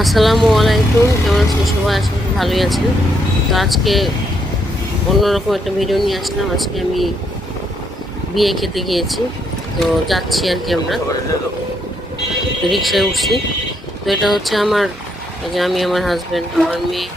আসসালামু আলাইকুম, কেমন আছেন সবাই? করি ভালোই আছেন। তো আজকে অন্যরকম একটা ভিডিও নিয়ে আসলাম। আজকে আমি বিয়ে খেতে গিয়েছি, তো যাচ্ছি আর কি আমরা। রিক্সায় উঠছি। তো এটা হচ্ছে আমার যে আমি, আমার হাজব্যান্ড আমার মেয়ে,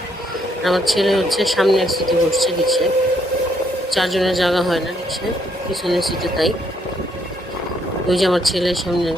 আমার ছেলে হচ্ছে সামনের সিটে বসছে রিক্সায়। চারজনের জায়গা হয় না রিক্সায়, পিছনের সিটে তাই। ওই যে আমার ছেলের সামনে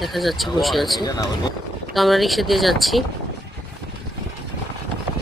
দেখা যাচ্ছে, বসে আছে। তো আমরা রিক্সা দিয়ে যাচ্ছি।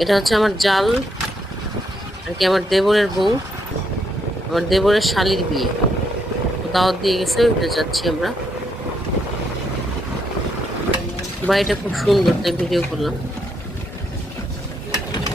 এটা হচ্ছে আমার জাল, আর কি আমার দেবরের বউ। আমার দেবরের শালির বিয়ে। দাওয়াত দিয়ে গেছে, ওইটা যাচ্ছি আমরা। বাড়িটা খুব সুন্দর, তাই ভিডিও করলাম।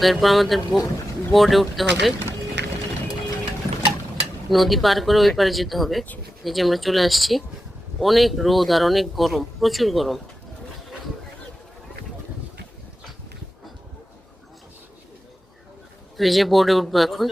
এরপর আমাদের বোর্ডে উঠতে হবে। নদী পার করে ওই পারে যেতে হবে। এই যে আমরা চলে আসছি। অনেক রোদ আর অনেক গরম, প্রচুর গরম। তো এই যে বোর্ডে উঠবো এখন।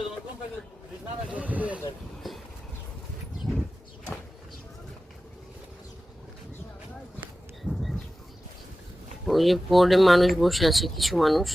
ওই যে বোর্ডে মানুষ বসে আছে কিছু মানুষ।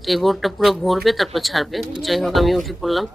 তো এই বোর্ডটা পুরো ভরবে তারপর ছাড়বে। তো যাই হোক আমি উঠে পড়লাম।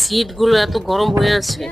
সিটগুলো এত গরম হয়ে আছে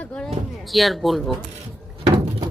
কি আর বলব?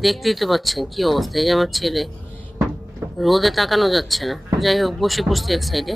দেখতেই তো পাচ্ছেন কি অবস্থা? এই যে আমার ছেলে, রোদে তাকানো যাচ্ছে না। যাই হোক, বসে পড়ছি এক সাইডে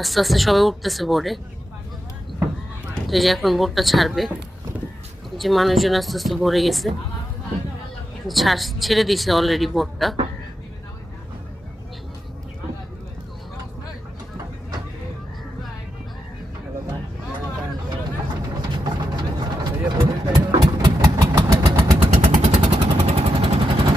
আস্তে আস্তে সবাই উঠতেছে বোর্ডে তো এই যে এখন বোর্ডটা ছাড়বে। যে মানুষজন আস্তে আস্তে ভরে গেছে। ছাড়, ছেড়ে দিছে অলরেডি বোর্ডটা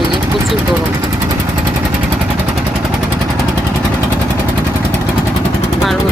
এই যে প্রচুর গরম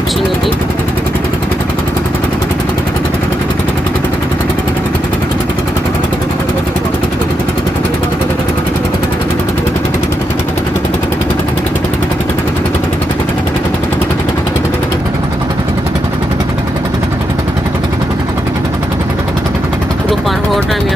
হচ্ছি নদী পুরো হওয়াটা আমি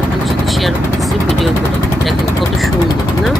শেয়ার করতেছি ভিডিও করে দেখেন কত সুন্দর, না?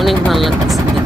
অনেক ভালো লাগতেছে।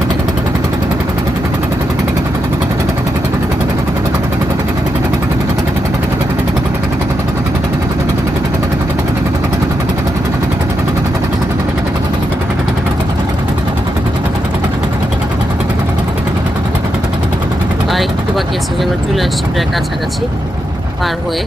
আর একটু বাকি আছে যে আমরা চলে আসছি প্রায় কাছাকাছি, পার হয়ে।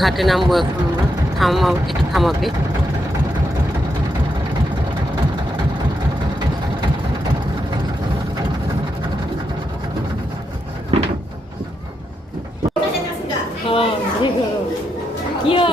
ঘাটে নামবো এখন আমরা থামা একটু থামাবে।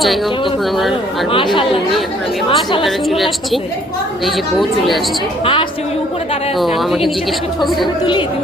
যাই হোক তখন আমার আর ভিডিও করিনি এখন আমি আমার সেন্টারে চলে আসছি। এই যে বউ চলে আসছে। তো আমাকে জিজ্ঞেস করতেছে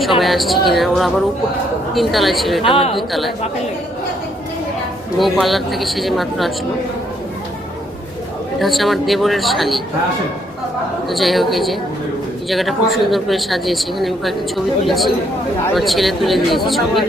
সবাই আসছে কিনা? ওরা আবার উপর তিন তলায় ছিল এটা আমার দুই তলায়। বউ পার্লার থেকে সেজে মাত্র আসলো এটা হচ্ছে আমার দেবরের শালি। তো যাই হোক এই যে এই জায়গাটা খুব সুন্দর করে সাজিয়েছে। এখানে আমি কয়েকটা ছবি তুলেছি আমার ছেলে তুলে দিয়েছে ছবি।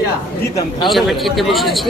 এই যে আমরা খেতে বসেছি।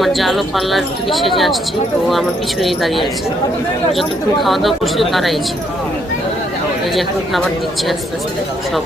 আমার জালও পার্লার থেকে সেজে আসছে, ও আমার পিছনেই দাঁড়িয়ে আছে। যতক্ষণ খাওয়া দাওয়া করছে ও দাঁড়াইছে এই যে এখন খাবার দিচ্ছে আস্তে আস্তে, সব।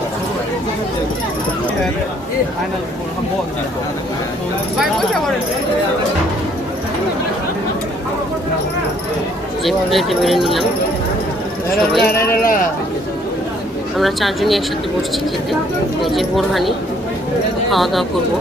যে প্লেটে বেড়ে নিলাম আমরা চারজনই একসাথে বসছি খেতে। এই যে বোরহানি, খাওয়া দাওয়া করব।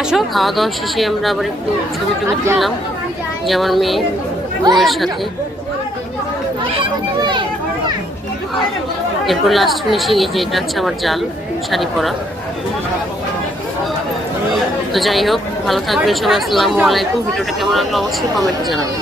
আসো। খাওয়া দাওয়া শেষে আমরা আবার একটু ছবি টবি তুললাম, যে আমার মেয়ে বউয়ের সাথে। এরপর লাস্ট ফিনিশিং এই যে এটা হচ্ছে আমার জাল, শাড়ি পরা। তো যাই হোক, ভালো থাকবেন সবাই, আসসালামু আলাইকুম। ভিডিওটা কেমন লাগল অবশ্যই কমেন্টে জানাবেন।